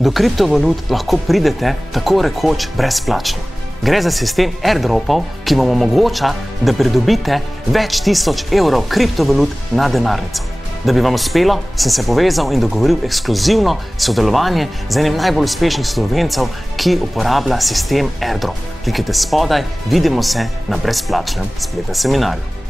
Do kriptovalut lahko pridete tako rekoč brezplačno. Gre za sistem airdropov, ki vam omogoča, da pridobite več tisoč evrov kriptovalut na denarnico. Da bi vam uspelo, sem se povezal in dogovoril ekskluzivno sodelovanje z enim najbolj uspešnih slovencev, ki uporablja sistem airdrop. Klikite spodaj, vidimo se na brezplačnem spletnem seminarju.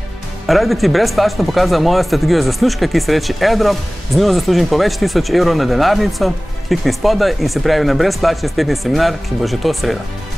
Rad bi ti brezplačno pokazal mojo strategijo zaslužka, ki se reče AirDrop. Z njo zaslužim po več tisoč evrov na denarnico. Klikni spodaj in se prijavi na brezplačni spletni seminar, ki bo že to sredo.